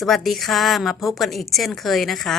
สวัสดีค่ะมาพบกันอีกเช่นเคยนะคะ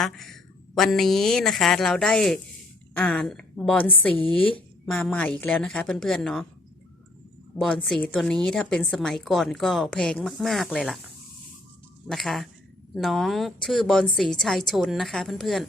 วันนี้นะคะเราได้อ่านบอลสีมาใหม่อีกแล้วนะคะ เพื่อนๆเนาะบอลสีตัวนี้ถ้าเป็นสมัยก่อนก็แพงมาก ๆเลยล่ะนะคะ น้องชื่อบอลสีชายชนนะคะ เพื่อน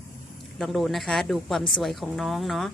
ๆ ลองดูนะคะ ดูความสวยของน้องเนาะ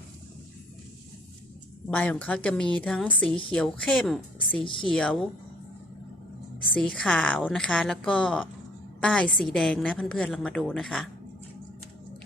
ใบของเขาจะมีทั้งสีเขียวเข้ม สีเขียว สีขาวนะคะ แล้วก็ป้ายสีแดงนะเพื่อนๆลองมาดูนะคะ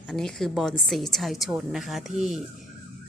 อันนี้คือบอลสีชายชนนะคะที่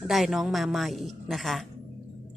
ได้น้องมาใหม่อีกนะคะ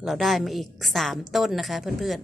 เราได้มาอีกสามต้นนะคะเพื่อน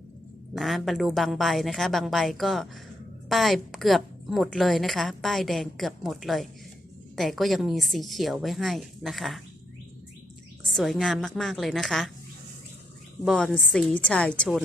ๆนะมาดูบางใบนะคะ บางใบก็ป้ายเกือบหมดเลยนะคะ ป้ายแดงเกือบหมดเลย แต่ก็ยังมีสีเขียวไว้ให้นะคะ สวยงามมากๆเลยนะคะ บอลสีชายชน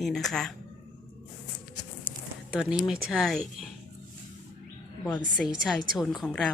นี่นะคะ ตัวนี้ไม่ใช่บอนสีชายชนของเรา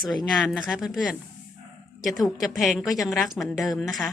สวยงามนะคะเพื่อนๆ จะถูกจะแพงก็ยังรักเหมือนเดิมนะคะ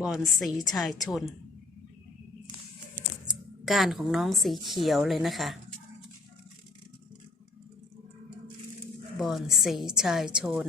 บอนสีชายชน ก้านของน้องสีเขียวเลยนะคะ บอนสีชายชน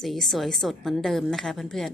สีสวยสดเหมือนเดิมนะคะ เพื่อน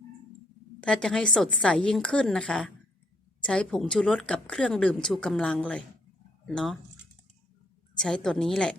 ๆ ถ้าจะให้สดใสยิ่งขึ้นนะคะ ใช้ผงชูรสกับเครื่องดื่มชูกำลังเลย เนาะใช้ตัวนี้แหละ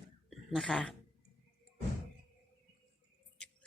นะคะ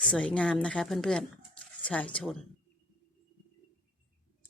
สวยงามนะคะเพื่อนๆ ชายชน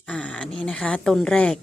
อ่าอันนี้นะคะ ต้นแรก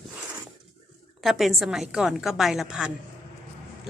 ถ้าเป็นสมัยก่อนก็ใบละพัน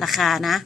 ราคานะ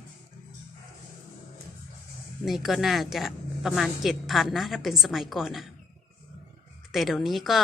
นี่ก็น่าจะ ประมาณเจ็ดพันนะ ถ้าเป็นสมัยก่อนนะแต่เดี๋ยวนี้ก็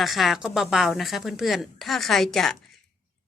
ราคาก็เบาๆนะคะ เพื่อนๆ ถ้าใครจะ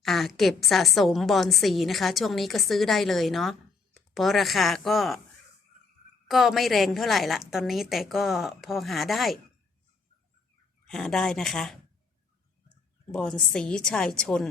อ่าเก็บสะสมบอลสีนะคะ ช่วงนี้ก็ซื้อได้เลยเนาะเพราะราคาก็ก็ไม่แรงเท่าไหร่ละตอนนี้แต่ก็พอหาได้ หาได้นะคะ บอลสีชายชน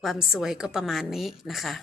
ความสวยก็ประมาณนี้นะคะ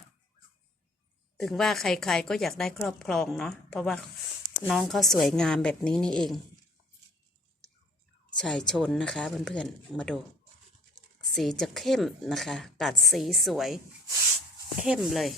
ถึงว่าใครๆก็อยากได้ครอบครองเนาะเพราะว่าน้องเขาสวยงามแบบนี้นี่เองชายชนนะคะเพื่อนๆมาดู สีจะเข้มนะคะกัดสีสวยเข้มเลย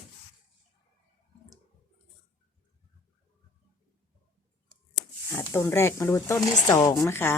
ต้นแรกมาดูต้นที่สองนะคะ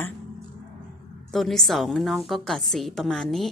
ต้นที่สองน้องก็กัดสีประมาณนี้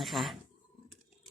นะคะ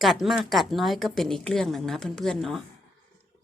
กัดมากกัดน้อยก็เป็นอีกเรื่องหนึ่งนะเพื่อนๆเนาะ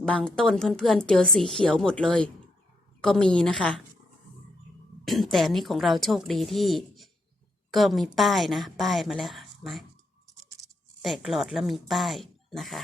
บางต้นเพื่อนๆเจอสีเขียวหมดเลย ก็มีนะคะ แต่อันนี้ของเราโชคดีที่ ก็มีป้ายนะ ป้ายมาแล้วไหมแตกหลอดแล้วมีป้ายนะคะ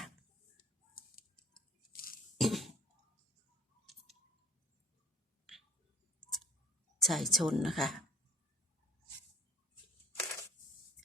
ชายชนนะคะ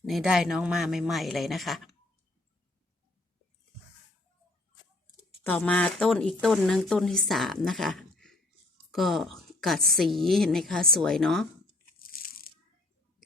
ในได้น้องมาใหม่ ๆ เลยนะคะ ต่อมาต้นอีกต้นหนึ่งต้นที่สามนะคะ ก็กัดสีเห็นไหมคะสวยเนาะ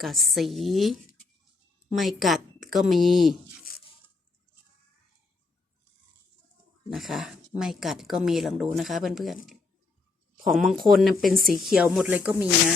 กัดสี ไม่กัดก็มีนะคะ ไม่กัดก็มีลองดูนะคะเพื่อนๆของบางคนเนี่ยเป็นสีเขียวหมดเลยก็มีนะ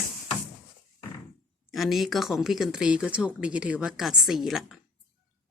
อันนี้ก็ของพี่กันตรีก็โชคดีถือว่ากัดสีละ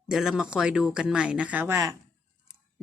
เดี๋ยวเรามาคอยดูกันใหม่นะคะว่า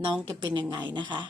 น้องจะเป็นยังไงนะคะ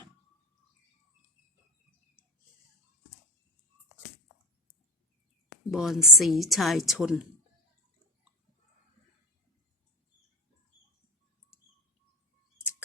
บอลสีชายชน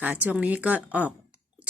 ค่ะช่วงนี้ก็ออก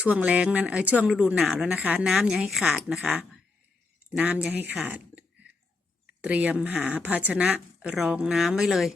ช่วงแรงนั้นเออช่วงฤดูหนาวแล้วนะคะ น้ำอย่าให้ขาดนะคะ น้ำอย่าให้ขาด เตรียมหาภาชนะรองน้ำไว้เลย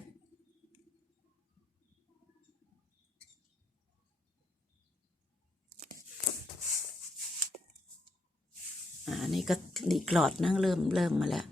อันนี้ก็ดีกรอดนั่งเริ่มเริ่มมาแล้ว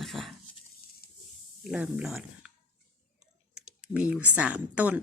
นะคะ เริ่มหลอด มีอยู่สามต้น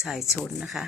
สายชนนะคะ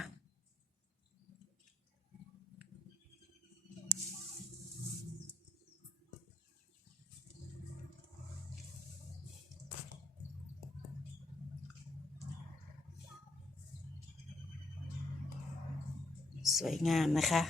สวยงามนะคะ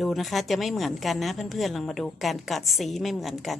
ดูนะคะจะไม่เหมือนกันนะเพื่อนๆลองมาดูการกัดสีไม่เหมือนกัน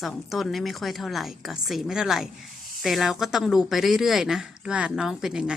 สองต้นนี่ไม่ค่อยเท่าไหร่กัดสีไม่เท่าไหร่ แต่เราก็ต้องดูไปเรื่อยๆนะว่าน้องเป็นยังไง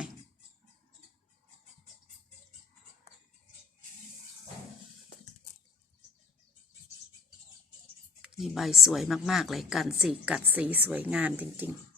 นี่ใบสวยมาก ๆ เลยกันสีกัดสีสวยงามจริง ๆ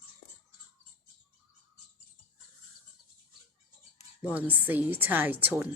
บอนสีชายชน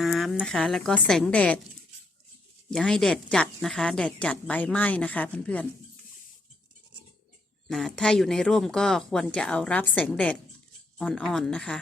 น้ำนะคะ แล้วก็แสงแดด อย่าให้แดดจัดนะคะ แดดจัดใบไหม้นะคะเพื่อนๆนะถ้าอยู่ในร่มก็ควรจะเอารับแสงแดดอ่อนๆนะคะ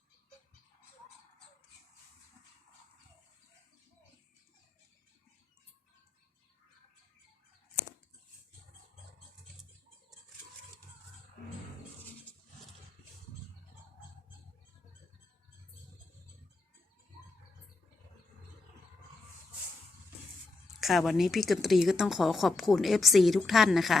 ค่ะวันนี้พี่กันตรีก็ต้องขอขอบคุณ FC ทุกท่านนะคะ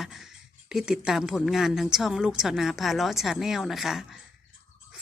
ที่ติดตามผลงานทางช่องลูกชาวนาพาล้อชาแนลนะคะ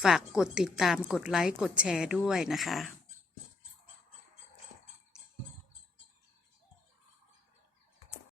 ฝากกดติดตามกดไลค์กดแชร์ด้วยนะคะ